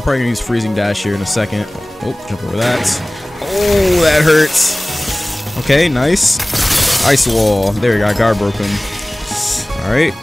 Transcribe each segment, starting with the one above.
I'm probably gonna use freezing dash here in a second. Oh, jump over that. Oh, that hurts. Okay, nice. Ice wall. There we go. Guard broken. All right.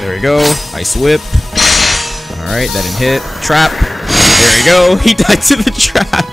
There we go. Ice whip. All right, that didn't hit. Trap. There we go. He died to the trap.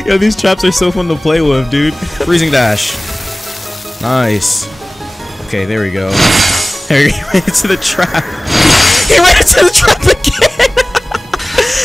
Yo, these traps are so fun to play with, dude. Freezing dash. Nice. Okay, there we go. There he ran into the trap. He ran into the trap again.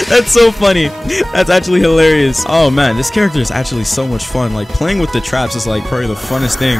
That's so funny. That's actually hilarious. Oh man, this character is actually so much fun. Like playing with the traps is like probably the funnest thing.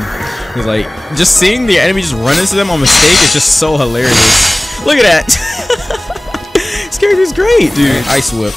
Cause like just seeing the enemy just run into them on mistake is just so hilarious. Look at that. this character's great, dude. Ice whip.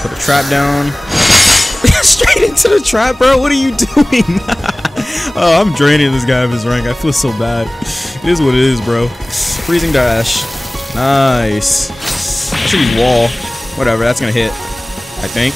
Put a trap down. Straight into the trap, bro. What are you doing? oh, I'm draining this guy of his rank. I feel so bad. It is what it is, bro. Freezing dash. Nice. Use wall. Whatever, that's gonna hit. I think.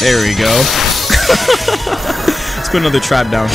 There we go. Let's put another trap down,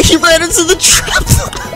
He ran into the trap!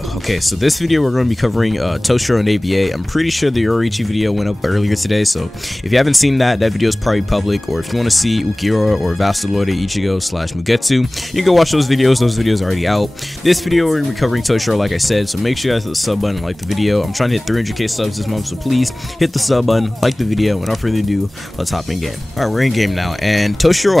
Okay, so this video we're going to be covering uh, Toshiro and ABA. I'm pretty sure the Yoruichi video went up earlier today, so if you haven't seen that, that video is probably public, or if you want to see Ulquiorra or Vasto Ichigo slash Mugetsu, you can go watch those videos. Those videos are already out. This video we're going to be covering Toshiro, like I said, so make sure you guys hit the sub button and like the video. I'm trying to hit 300k subs this month, so please hit the sub button, like the video, and without further ado, let's hop in game. Alright, we're in game now, and Toshiro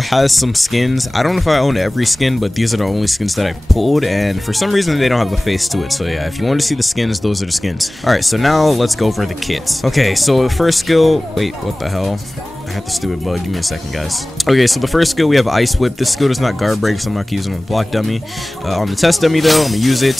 has some skins. I don't know if I own every skin, but these are the only skins that I've pulled, and for some reason they don't have a face to it, so yeah, if you want to see the skins, those are the skins. Alright, so now let's go over the kits. Okay, so first skill, wait, what the hell? I have the stupid bug. Give me a second, guys. Okay, so the first skill we have Ice Whip. This skill does not guard break, so I'm not using on the block dummy. Uh, on the test dummy, though, I'm gonna use it.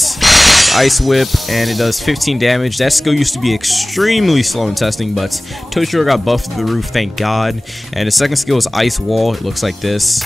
Ice Whip, and it does 15 damage. That skill used to be extremely slow in testing, but Toshiro got buffed to the roof, thank God. And the second skill is Ice Wall. It looks like this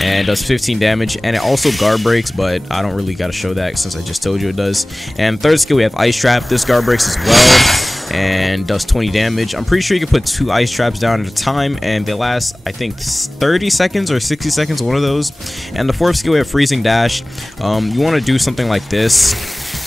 and does 15 damage and it also guard breaks but I don't really got to show that since I just told you it does. And third skill we have ice trap. This guard breaks as well and does 20 damage. I'm pretty sure you can put two ice traps down at a time and they last I think 30 seconds or 60 seconds one of those. And the fourth skill we have freezing dash. Um, you want to do something like this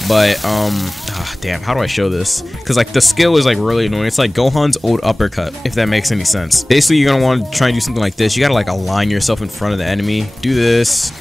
but, um, oh, damn, how do I show this? Because, like, the skill is, like, really annoying. It's like Gohan's old uppercut, if that makes any sense. Basically, you're going to want to try and do something like this. You got to, like, align yourself in front of the enemy. Do this.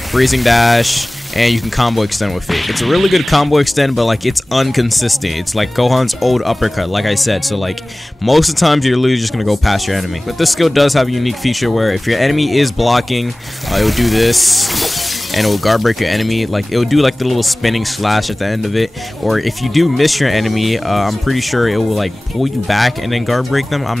Freezing dash and you can combo extend with it. It's a really good combo extend, but like it's inconsistent. It's like Gohan's old uppercut, like I said. So like most of the times you're literally just gonna go past your enemy. But this skill does have a unique feature where if your enemy is blocking, uh, it will do this and it will guard break your enemy. Like it will do like the little spinning slash at the end of it. Or if you do miss your enemy uh, I'm pretty sure it will like pull you back and then guard break them. I'm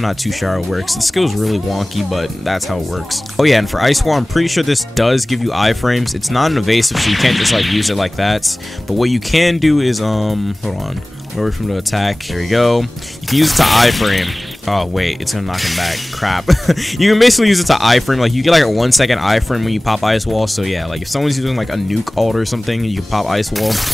not too sure how it works. The skill is really wonky but that's how it works. Oh yeah and for ice wall I'm pretty sure this does give you iframes. It's not an evasive so you can't just like use it like that. But what you can do is um hold on. Away from the attack. There we go. You can use it to iframe Oh, wait, it's gonna knock him back. Crap. you can basically use it to iframe. Like, you get like a one second iframe when you pop Ice Wall. So, yeah, like if someone's using like a nuke ult or something, you can pop Ice Wall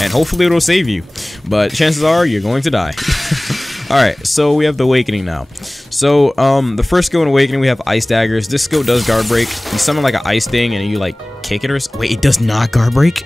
and hopefully it'll save you. But chances are you're going to die. Alright, so we have the Awakening now. So, um, the first skill in Awakening, we have Ice Daggers. This skill does guard break. You summon like an ice thing and you like kick it or Wait, it does not guard break?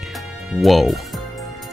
Whoa.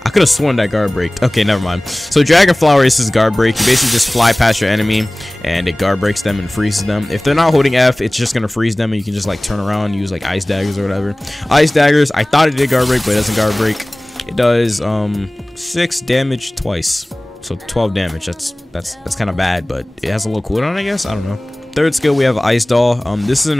I could have sworn that guard break. Okay, never mind. So Dragon Flower is his guard break. You basically just fly past your enemy and it guard breaks them and freezes them. If they're not holding F, it's just to freeze them and you can just like turn around and use like ice daggers or whatever. Ice daggers, I thought it did guard break, but it doesn't guard break. It does um 6 damage twice. So 12 damage. That's that's that's kind of bad, but it has a little cooldown, I guess. I don't know. Third skill, we have Ice Doll. Um, this is an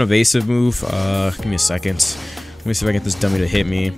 evasive move. Uh, give me a second. Let me see if I get this dummy to hit me.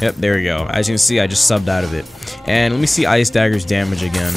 Yep, there we go. As you can see, I just subbed out of it. And let me see Ice Dagger's damage again.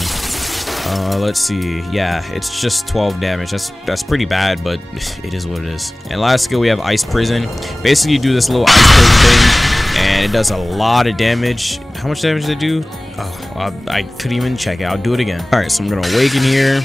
Uh, let's see. Yeah, it's just 12 damage. That's that's pretty bad, but it is what it is. And last skill, we have Ice Prison. Basically, you do this little Ice Prison thing, and it does a lot of damage. How much damage does it do? Oh, I, I couldn't even check it. I'll do it again. All right, so I'm going to Awaken here.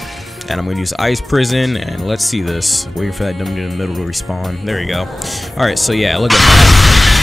And I'm going to use Ice Prison, and let's see this. Waiting for that dummy in the middle to respawn. There we go. Alright, so yeah, look at that.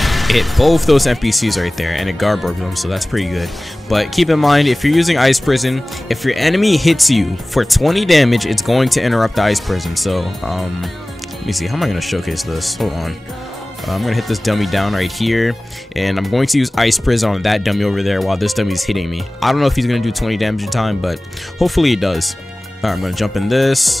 Hit both those NPCs right there, and it guard broke them, so that's pretty good. But keep in mind, if you're using Ice Prison, if your enemy hits you for 20 damage, it's going to interrupt the Ice Prison. So, um, let me see, how am I going to showcase this? Hold on. Uh, I'm going to hit this dummy down right here, and I'm going to use Ice Prison on that dummy over there while this dummy is hitting me. I don't know if he's going to do 20 damage in time, but hopefully he does. Alright, I'm going to jump in this.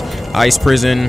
Ice Prison.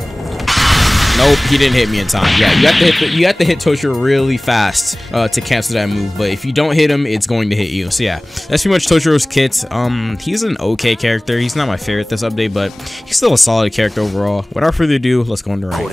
Nope, he didn't hit me in time. Yeah, you have to hit the, you have to hit Toshiro really fast uh, to cancel that move. But if you don't hit him, it's going to hit you. So yeah, that's pretty much Toshiro's kit. Um, he's an okay character. He's not my favorite this update, but he's still a solid character overall. Without further ado, let's go into rank.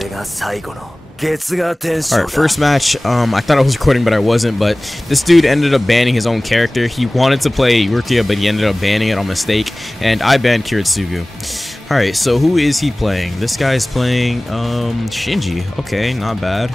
Alright, first match, um, I thought I was recording, but I wasn't, but this dude ended up banning his own character. He wanted to play Rukia, but he ended up banning it on mistake, and I banned Kiritsugu. Alright, so who is he playing? This guy's playing, um, Shinji. Okay, not bad.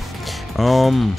Um,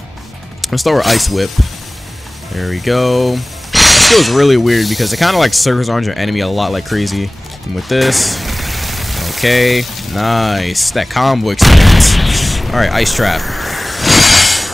let's start with Ice Whip. There we go. This feels really weird because it kind of like circles around your enemy a lot like crazy. And with this, okay, nice. That combo expands. Alright, Ice Trap.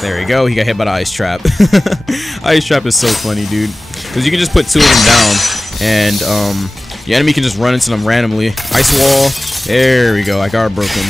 There we go. He got hit by the Ice Trap. ice Trap is so funny, dude. Because you can just put two of them down and, um, the enemy can just run into them randomly. Ice wall. There we go. I got broke him.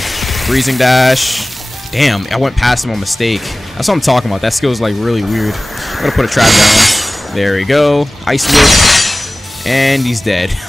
Freezing dash. Damn, I went past him on mistake. That's what I'm talking about. That skill is like really weird. I'm gonna put a trap down. There we go. Ice whip. And he's dead.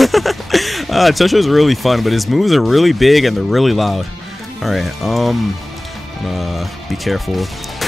uh, is really fun, but his moves are really big and they're really loud. Alright, um, uh, be careful.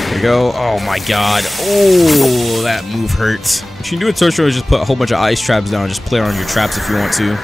There we go. Oh my god. Oh, that move hurts. What you can do with Toshiro is just put a whole bunch of ice traps down. Just play around your traps if you want to.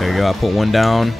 There you go. I put one down.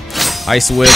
Ice whip.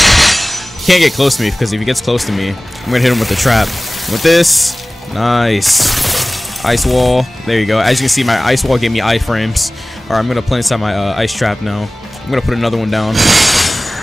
He can't get close to me because if he gets close to me, I'm going to hit him with the trap. With this, nice. Ice wall. There you go. As you can see, my ice wall gave me iframes. Alright, I'm going to play inside my uh, ice trap now. I'm going to put another one down.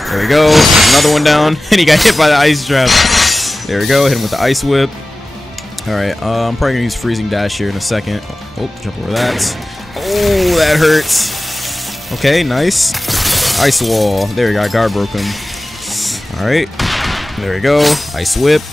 There we go. Another one down. And he got hit by the ice trap. There we go. Hit him with the ice whip. Alright, uh, I'm probably going to use Freezing Dash here in a second. Oh, jump over that. Oh, that hurts. Okay, nice. Ice Wall. There we go. Guard broke him. Alright. There we go. Ice Whip.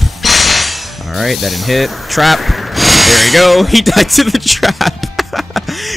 Alright, that didn't hit. Trap. There we go. He died to the trap.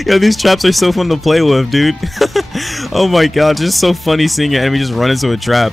Yo, these traps are so fun to play with, dude. oh my god, just so funny seeing an enemy just run into a trap.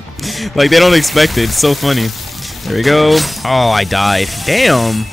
Like, they don't expect it. It's so funny. There we go. Oh, I died. Damn.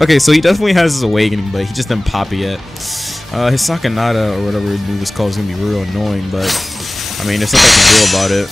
Okay, so he definitely has his awakening, but he just didn't pop it yet. Uh, his Sakanade, or whatever move is called, is going to be real annoying, but, I mean, there's nothing I can do about it.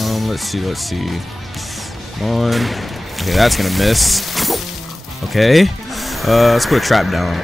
Um, let's see, let's see. Come on. Okay, that's going to miss. Okay. Uh, let's put a trap down.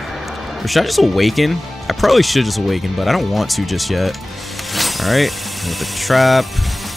Or should I just awaken? I probably should just awaken, but I don't want to just yet. Alright, with the trap.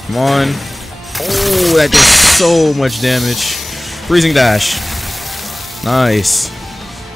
Come on. Oh, that does so much damage. Freezing dash. Nice.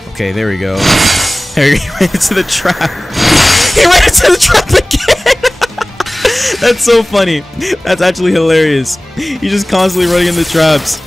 Okay, there we go. There he ran into the trap. He ran into the trap again. That's so funny. That's actually hilarious. He's just constantly running into traps.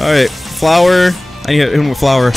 Alright, flower. I need to hit him with flower.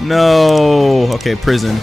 No. Okay, prison.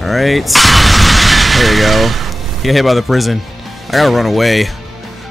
Alright. There you go. He got hit by the prison. I gotta run away.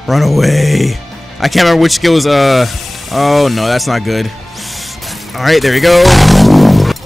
Run away. I can't remember which skill was, uh... Oh, no, that's not good. Alright, there we go.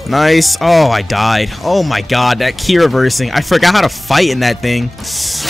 Nice. Oh, I died. Oh my god, that key reversing. I forgot how to fight in that thing.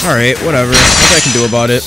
Alright, whatever. Nothing I can do about it.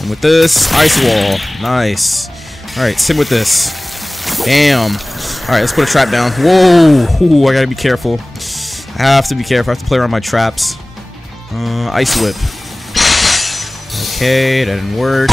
And with this, ice wall. Nice. Alright, sim with this. Damn. Alright, let's put a trap down. Whoa. Ooh, I gotta be careful. I have to be careful. I have to play around my traps. Uh, ice whip. Okay, that didn't work.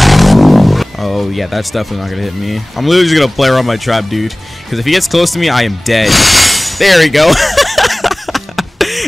Oh, yeah, that's definitely not gonna hit me. I'm literally just gonna play around my trap, dude. Because if he gets close to me, I am dead. There we go.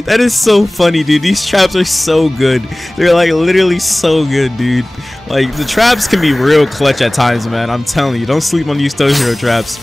that is so funny, dude. These traps are so good. They're like literally so good, dude. Like the traps can be real clutch at times, man. I'm telling you, don't sleep on these Toshiro traps.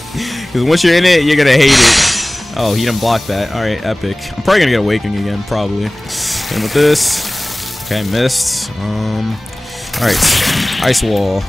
Because once you're in it, you're gonna hate it. Oh, he didn't block that. All right, epic. I'm probably gonna get awakening again, probably. And with this, okay, missed. Um, all right, ice wall.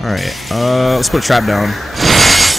All right, uh, let's put a trap down.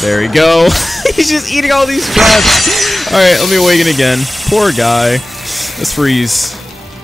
There we go. He's just eating all these traps. All right, let me awaken again. Poor guy. Let's freeze.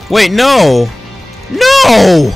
Wait, no. No.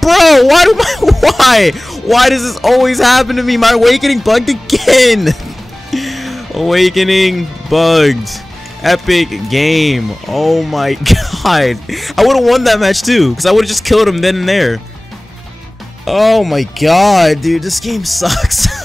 Bro, why do my, why? Why does this always happen to me? My awakening bugged again. awakening bugged. Epic game. Oh my god. I would have won that match too, because I would have just killed him then and there. Oh my god, dude. This game sucks.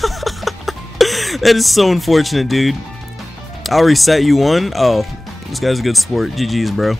that is so unfortunate, dude. I'll reset you one. Oh, this guy's a good sport. GG's, bro.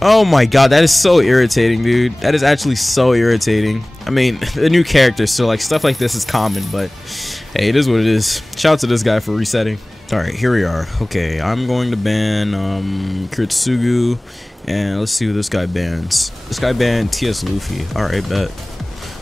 Oh my god, that is so irritating, dude. That is actually so irritating. I mean, the new character, so like stuff like this is common, but hey, it is what it is. Shout out to this guy for resetting. Alright, here we are. Okay, I'm going to ban um, Kiritsugu, and let's see who this guy bans. This guy banned TS Luffy. Alright, bet.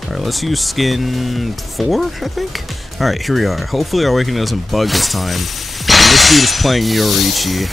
Alright, let's use skin 4, I think? Alright, here we are. Hopefully our awakening doesn't bug this time. And this dude is playing Yoruichi.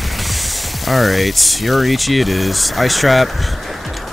Alright, Yoruichi it is. Ice Trap.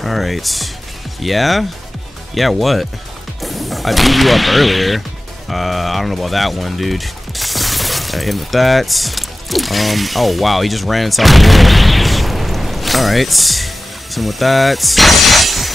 Alright. Yeah? Yeah, what? I beat you up earlier. Uh, I don't know about that one, dude. Hit him with that. Um, oh wow, he just ran inside the wall. Alright. Hit him with that.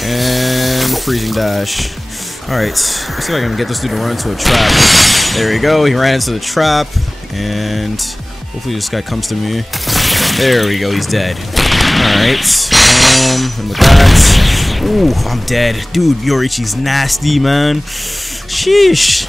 And freezing dash. Alright, let's see if I can get this dude to run into a trap. There we go, he ran into the trap. And hopefully this guy comes to me. There we go, he's dead. Alright. Um, and with that. Ooh, I'm dead. Dude, Yoruichi's nasty, man. Sheesh.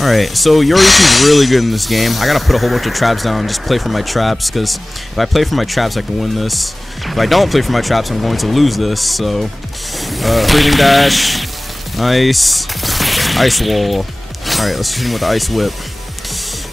Alright, so Yoruichi's really good in this game. I gotta put a whole bunch of traps down just play for my traps, because if I play for my traps, I can win this. If I don't play for my traps, I'm going to lose this, so... Uh, freezing dash. Nice. Ice wall. Alright, let's hit him with ice whip.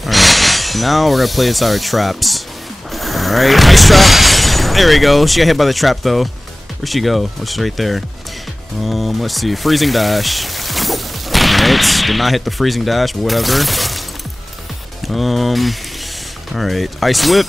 Alright, now we're gonna play inside our traps. Alright, ice trap. There we go. She got hit by the trap, though. Where'd she go? Oh, she's right there. Um, let's see. Freezing dash. Alright, did not hit the freezing dash, but whatever. Um, alright, ice whip.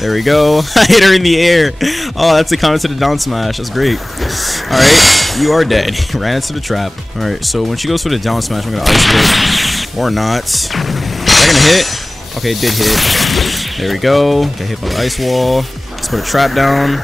There we go. I hit her in the air. Oh, that's a counter to the down smash. That's great. Alright, you are dead. Ran into the trap. Alright, so when she goes for the down smash, I'm gonna ice whip. Or not. Is that gonna hit? Okay, it did hit. There we go. Get hit by the ice wall. Let's put a trap down.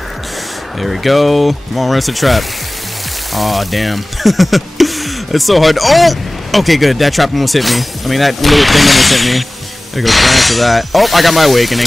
There we go. Come on, run into the trap. Aw, oh, damn. It's so hard. Oh! Okay, good. That trap almost hit me. I mean, that little thing almost hit me. There goes right into that. Oh, I got my awakening.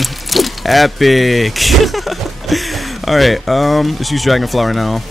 Epic. Alright, um, let's use Dragon Flower now.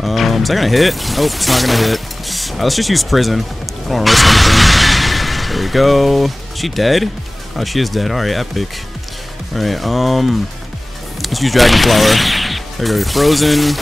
Um, is that gonna hit? Nope, it's not gonna hit. Right, let's just use Prison. I don't wanna risk anything. There we go. She dead? Oh, she is dead. Alright, epic. Alright, um, let's use Dragon Flower. There we go, Frozen.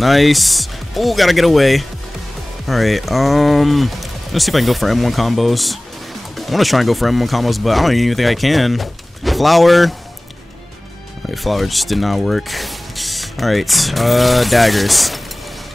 Nice. Oh, gotta get away. Alright, um, let's see if I can go for M1 combos. I want to try and go for M1 combos, but I don't even think I can. Flower. Alright, flower just did not work. Alright, uh, daggers.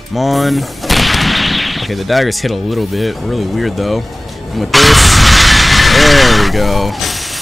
Come on. Okay, the daggers hit a little bit. Really weird, though. And with this, there we go.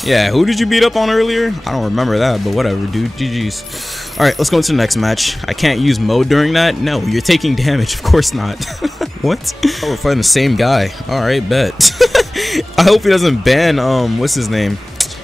Yeah, who did you beat up on earlier? I don't remember that, but whatever, dude. GG's. Alright, let's go into the next match. I can't use mode during that? No, you're taking damage. Of course not. what? Oh, we're fighting the same guy. Alright, bet. I hope he doesn't ban, um, what's his name?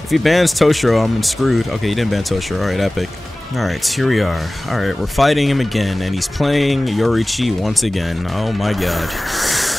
If he bans Toshiro, I'm screwed. Okay, he didn't ban Toshiro. Alright, epic. Alright, here we are. Alright, we're fighting him again, and he's playing Yoruichi once again. Oh my god.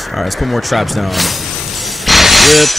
Alright, let's put more traps down. Whip.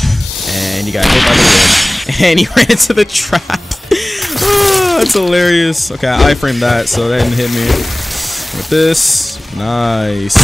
And he got hit by the whip. And he ran into the trap. oh, that's hilarious. Okay, I framed that, so that didn't hit me. With this. Nice.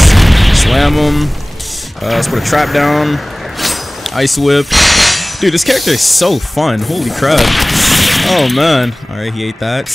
Slam him. Uh, let's put a trap down. Ice whip. Dude, this character is so fun. Holy crap. Oh, man. Alright, he ate that.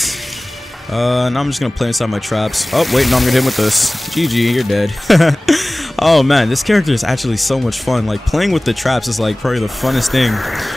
Uh, now I'm just gonna play inside my traps. Oh, wait, no, I'm gonna hit him with this. GG, you're dead. oh man, this character is actually so much fun. Like, playing with the traps is like probably the funnest thing.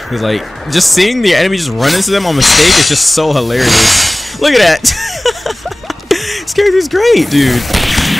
Because like, just seeing the enemy just run into them on mistake is just so hilarious. Look at that. this character's great, dude.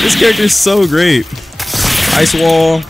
This character is so great. Ice wall.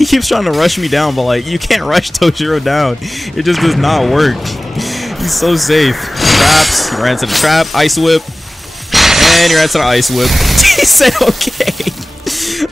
He keeps trying to rush me down, but like, you can't rush Toshiro down. It just does not work. He's so safe. Traps. He ran into the trap. Ice whip. And you're at an ice whip. he said okay.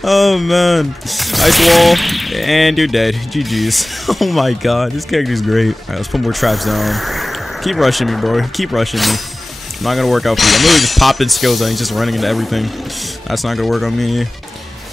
Oh man. Ice wall. And you're dead. GG's. Oh my god. This character's great. Alright, let's put more traps down. Keep rushing me, bro. Keep rushing me. I'm Not gonna work out for you. I'm literally just popping skills and he's just running into everything. That's not gonna work on me.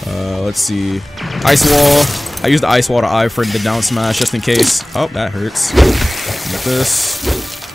Uh, let's see. Ice wall. I used the ice wall to eye for the down smash just in case. Oh, that hurts. Get this.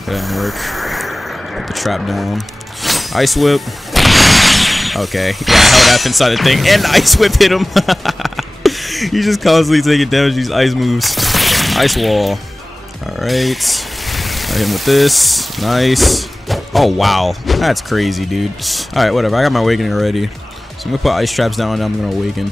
That didn't work. Put the trap down. Ice whip. Okay. Yeah, I held F inside the thing. And ice whip hit him. He's just constantly taking damage these ice moves. Ice wall. Alright. Hit him with this. Nice. Oh, wow. That's crazy, dude. Alright, whatever. I got my awakening already. So I'm gonna put ice traps down and I'm gonna awaken.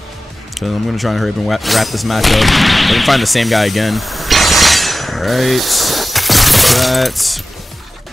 So I'm gonna try and hurry up and wrap, wrap this match up. I can find the same guy again. Alright. That.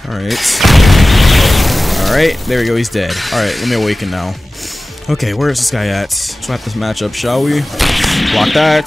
Alright. Alright, there we go, he's dead. Alright, let me awaken now. Okay, where is this guy at? Let's wrap this match up, shall we? Block that.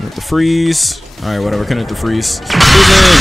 With the freeze. Alright, whatever, hit the freeze. Prison!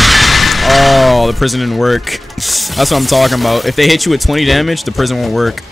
Oh, the prison didn't work. That's what I'm talking about. If they hit you with 20 damage, the prison won't work.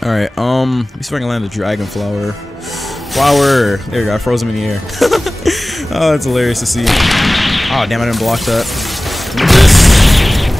Alright, um, let me see if I can land the dragon flower. Flower! There you go, I froze him in the air. oh, it's hilarious to see. Oh, damn, I didn't block that.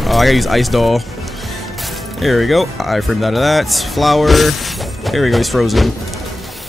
Oh, I gotta use ice doll. There we go. I framed out of that. Flower. There we go, he's frozen.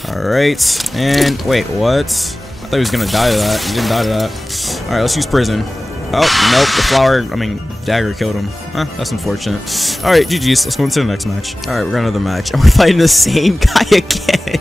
Alright, and wait, what? I thought he was gonna die to that. He didn't die to that. Alright, let's use prison. Oh, nope, the flower, I mean, dagger killed him. Huh, that's unfortunate. Alright, GG's, let's go into the next match. Alright, we're got another match. And we're fighting the same guy again.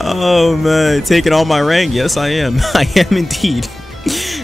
oh, man, taking all my rank. Yes, I am. I am indeed.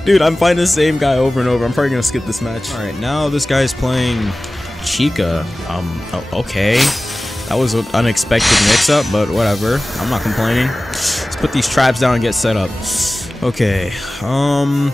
Dude, I'm fighting the same guy over and over. I'm probably gonna skip this match. Alright, now this guy's playing Chica. Um, oh, okay. That was an unexpected mix-up, but whatever. I'm not complaining. Let's put these traps down and get set up. Okay, um...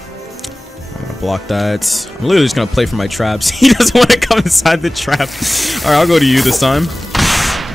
Block that. I'm literally just gonna play for my traps. he doesn't want to come inside the trap. Alright, I'll go to you this time.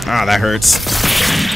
Ah, that hurts.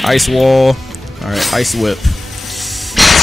Ice wall. Alright, ice whip.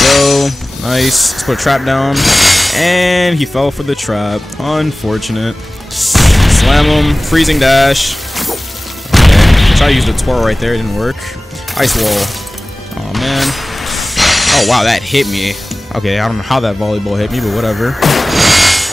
Go. Nice. Let's put a trap down. And he fell for the trap. Unfortunate. Slam him. Freezing dash. Okay. Try to use the twirl right there. It didn't work. Ice wall. Oh, man. Oh, wow. That hit me. Okay, I don't know how that volleyball hit me, but whatever.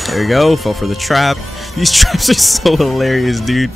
There we go. Fell for the trap. These traps are so hilarious, dude.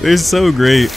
They're so great.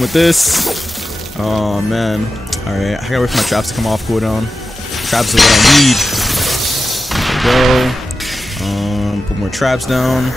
With this, oh man. All right, I gotta wait for my traps to come off cooldown. Traps are what I need. Go. Um, put more traps down.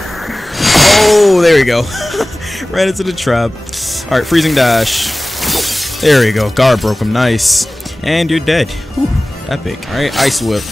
Oh, there we go. right into the trap. All right, freezing dash. There we go. Guard broke him. Nice. And you're dead. Whew, epic. All right, ice whip.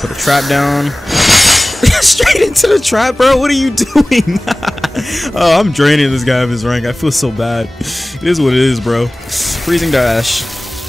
Put a trap down. Straight into the trap, bro. What are you doing? oh, I'm draining this guy of his rank. I feel so bad. It is what it is, bro. Freezing dash.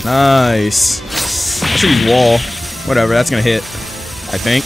Nice. I should use wall. Whatever, that's gonna hit. I think.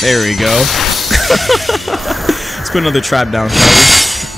There we go. Let's put another trap down,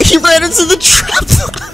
He ran into the trap.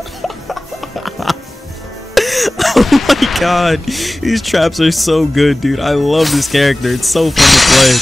oh my god. These traps are so good, dude. I love this character. It's so fun to play.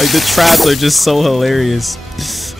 Like, the traps are just so hilarious.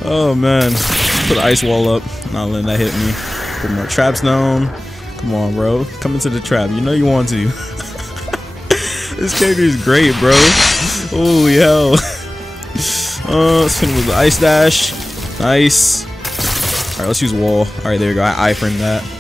Oh, man. Put the ice wall up. Not letting that hit me. Put more traps down. Come on, bro. Come into the trap. You know you want to. this character is great, bro. Holy hell. Uh, let's finish with the ice dash. Nice. Alright, let's use wall. Alright, there we go. I iframed that.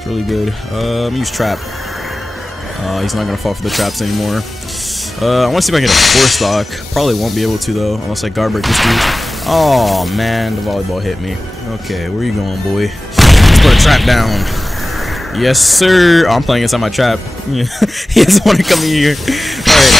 It's really good. Uh, I'm use trap. Uh, he's not gonna fall for the traps anymore. Uh, I want to see if I can get a four stock. Probably won't be able to though, unless I guard break this dude. Oh man, the volleyball hit me. Okay, where are you going, boy? Let's put a trap down. Yes, sir. Oh, I'm playing inside my trap. he doesn't want to come here. All right,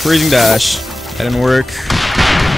freezing dash. That didn't work.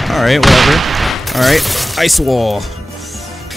All right, whatever. All right, ice wall.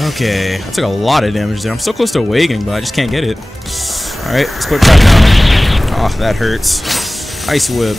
Okay, I took a lot of damage there. I'm so close to awakening, but I just can't get it. All right, let's put trap down. Oh, that hurts. Ice whip.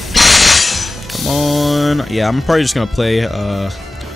Come on. Yeah, I'm probably just gonna play uh,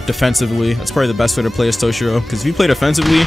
defensively. That's probably the best way to play as Toshiro. Because if you play defensively,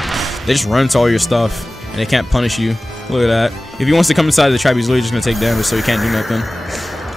they just run into all your stuff and they can't punish you. Look at that. If he wants to come inside the trap, he's literally just gonna take damage, so he can't do nothing.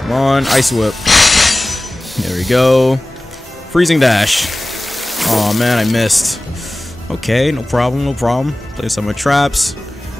Come on, ice whip. There we go. Freezing dash. Oh man, I missed. Okay, no problem, no problem. Play some of traps.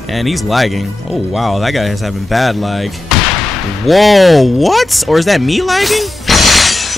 And he's lagging. Oh wow, that guy is having bad lag. Whoa, what? Or is that me lagging?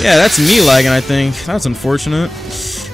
Yeah, that's me lagging, I think. That's unfortunate.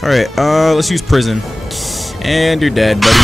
Alright, uh, let's use prison. And you're dead, buddy.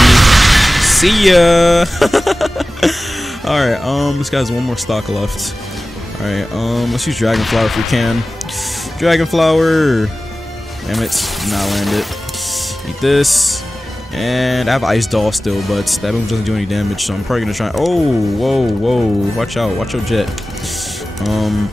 See ya! Alright, um, this guy's one more stock left. Alright, um, let's use Dragon Flower if we can. Dragon Flower! Damn it, not land it. Eat this. And I have Ice Doll still, but that move doesn't do any damage, so I'm probably gonna try. Oh, whoa, whoa! Watch out! Watch out, Jet. Um,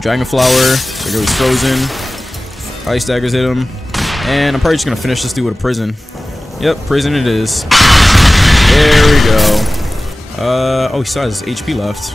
Dragon Flower. There goes Frozen. Ice daggers hit him, and I'm probably just gonna finish this dude with a prison. Yep, prison it is. There we go. Uh, oh, he still has HP left.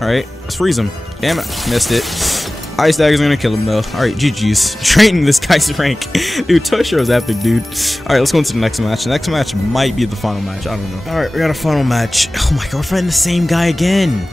All right, let's freeze him. Damn it, missed it. Ice Dagger's gonna kill him though. Alright, GG's. Training this guy's rank. dude, Toshiro's epic, dude. Alright, let's go into the next match. The next match might be the final match. I don't know. Alright, we got a final match. Oh my god, we're fighting the same guy again.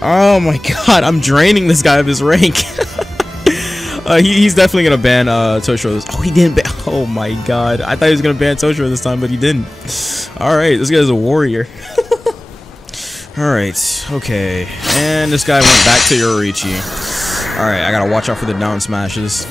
Oh my god, I'm draining this guy of his rank. uh, he, he's definitely gonna ban uh, Toshiro. This. Oh, he didn't ban. Oh my god. I thought he was gonna ban Toshiro this time, but he didn't. Alright, this guy's a warrior. Alright, okay. And this guy went back to Yoruichi. Alright, I gotta watch out for the down smashes.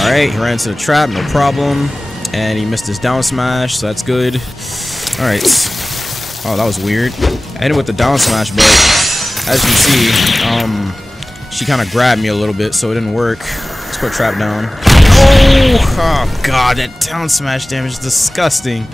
Alright, he ran into the trap, no problem. And he missed his down smash, so that's good. Alright. Oh, that was weird. I hit it with the down smash, but as you can see, um, she kind of grabbed me a little bit, so it didn't work. Let's put trap down. Oh, oh god, that down smash damage is disgusting.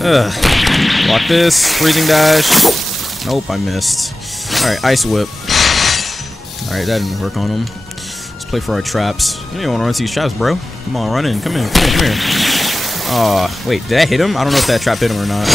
Ugh. Block this, freezing dash. Nope, I missed. Alright, ice whip. Alright, that didn't work on him. Let's play for our traps. You don't want to run these traps, bro. Come on, run in. Come come in, come here. Oh, wait, did that hit him? I don't know if that trap hit him or not.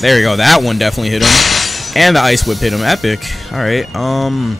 There you go. That one definitely hit him. And the ice whip hit him. Epic. Alright, um...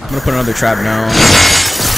I'm gonna put another trap now.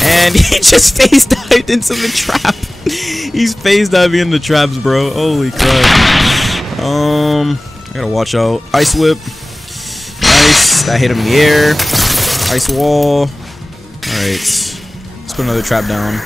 And he just face dived into the trap. He's face diving into traps, bro. Holy crap. Um, I gotta watch out. Ice whip. Nice. That hit him in the air. Ice wall. Alright. Let's put another trap down.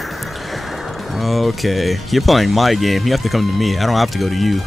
Okay. You're playing my game. You have to come to me. I don't have to go to you.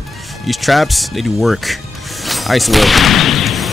These traps, they do work. Ice whip.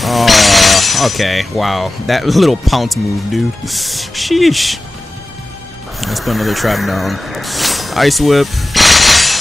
Oh, okay. Wow. That little pounce move, dude. Sheesh. Let's put another trap down. Ice whip.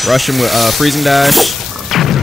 Russian with uh, freezing dash.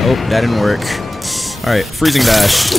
Oh, that didn't work. Alright, freezing dash.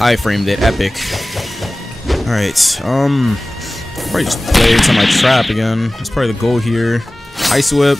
I framed it. Epic. Alright, um... Probably just play into my trap again. That's probably the goal here. Ice Whip.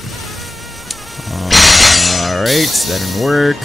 Uh, Alright, that didn't work.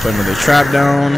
Put another trap down.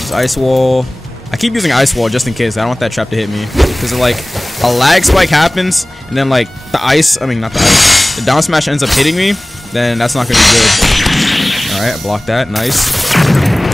Use Ice Wall. I keep using Ice Wall just in case. I don't want that trap to hit me. Because like, a lag spike happens, and then like, the ice, I mean, not the ice, the down smash ends up hitting me, then that's not going to be good. Alright, block that. Nice.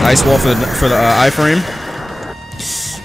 Ice Wall for the, for the uh, iframe.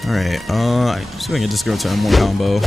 Alright, uh, I see if I can just go to M1 combo.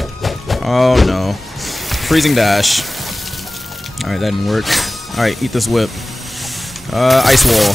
Oh no. Freezing dash. Alright, that didn't work. Alright, eat this whip. Uh, ice wall.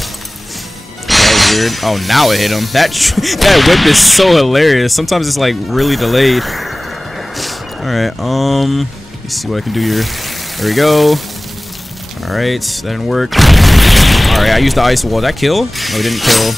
That was weird. Oh, now it hit him. That that whip is so hilarious. Sometimes it's like really delayed. Alright, um, let's see what I can do here. There we go. Alright, that didn't work. Alright, I used the ice wall. That kill? No, it didn't kill.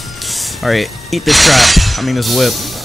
Alright, eat this trap. I mean this whip.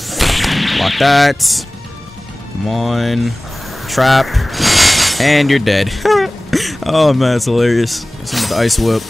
Block that. Come on. Trap. And you're dead. oh man, it's hilarious. This the ice whip.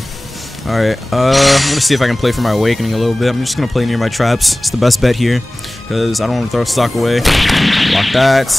Alright, uh, I'm gonna see if I can play for my awakening a little bit. I'm just gonna play near my traps. It's the best bet here. Because I don't want to throw stock away. Block that.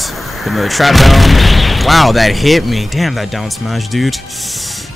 Another trap down. Wow, that hit me. Damn, that down smash, dude.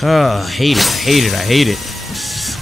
Uh, hate it. I hate it. I hate it.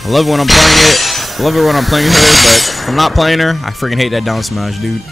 I love when I'm playing it. I love it when I'm playing her, but if I'm not playing her, I freaking hate that down smash, dude.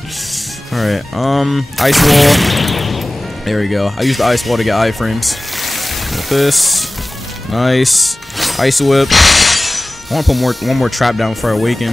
Alright, um, ice wall. There we go. I used the ice wall to get iframes. With this. Nice. Ice whip. I want to put more one more trap down before I awaken.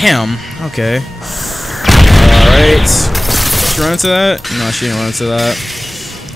Damn. Okay. Alright. She run into that? No, she didn't run into that.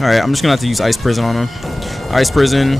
Alright, I'm just gonna have to use ice prison on him. Ice prison.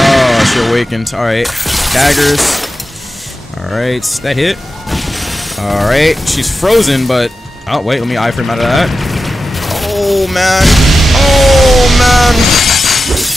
Oh, she awakened. Alright. Daggers. Alright, that hit. Alright, she's frozen, but... Oh, wait, let me iframe out of that. Oh, man. Oh, man.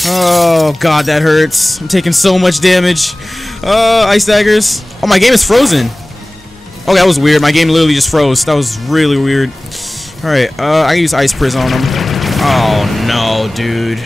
Oh, God, that hurts. I'm taking so much damage. Uh, ice daggers. Oh, my game is frozen. Oh, that was weird. My game literally just froze. That was really weird. Alright, uh, I use Ice Prison on him. Oh, no, dude.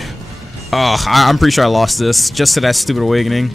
Oh, I I'm pretty sure I lost this. Just to that stupid awakening.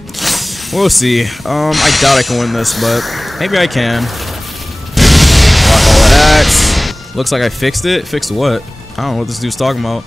We'll see. Um, I doubt I can win this, but maybe I can. Block all that. Looks like I fixed it. Fixed what? I don't know what this dude's talking about.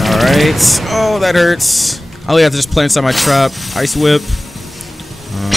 Alright. Oh, that hurts. I only have to just play inside my trap. Ice whip. Um,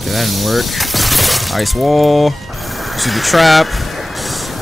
okay, that didn't work. Ice wall. See the trap.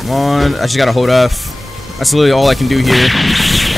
Come on. I just gotta hold F. That's literally all I can do here.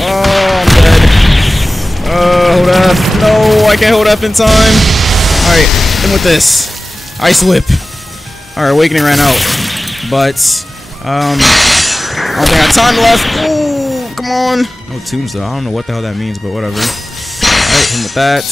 Oh, I'm dead. Uh, hold F. No, I can't hold F in time. Alright, in with this. Ice whip. Alright, awakening ran out. But, um, I don't think I have time left. Ooh, come on. No tunes though. I don't know what the hell that means, but whatever. Alright, him with that.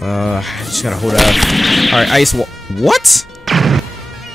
Uh, I just gotta hold F. Alright, ice What?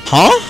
Huh?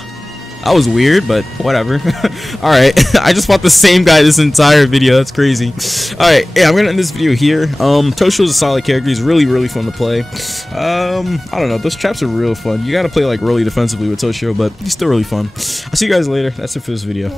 That was weird, but whatever. Alright, I just fought the same guy this entire video. That's crazy. Alright, yeah, I'm gonna end this video here. Um, Tosho's a solid character. He's really, really fun to play. Um, I don't know. Those traps are real fun. You gotta play like really defensively with Toshiro, but he's still really fun. I'll see you guys later. That's it for this video.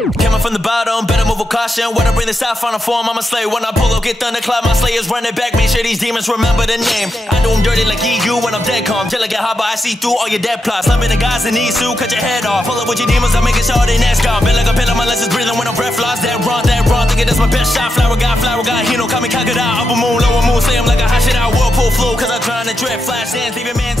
Coming from the bottom, better move with caution. When I bring this out, final form, I'm a slay. When I pull up, get thunderclap, my slayers running back. Make sure these demons remember the name. I do them dirty like EU when I'm dead calm. I get hot, but I see through all your dead plots. Slamming the guys in these two, cut your head off. Pull up with your demons, I'm making sure they next gone. Been like a pillar, my lessons breathing when I'm breath lost. That wrong, that wrong, thinking that's my best shot. Flower guy, flower guy, Hino, coming, cock it out. Upper moon, lower moon, say like a hot shit out. Whirlpool flow, cause I'm trying to drift. Flash dance, leaving man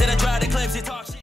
to the dry.